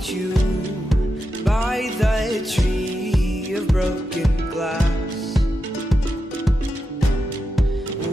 meet you by the tree of broken glass.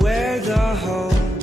Where the hope,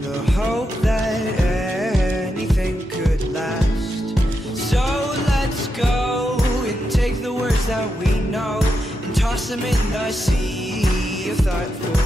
the hope that anything could last. So let's go and take the words that we know and toss them in the sea of thoughtful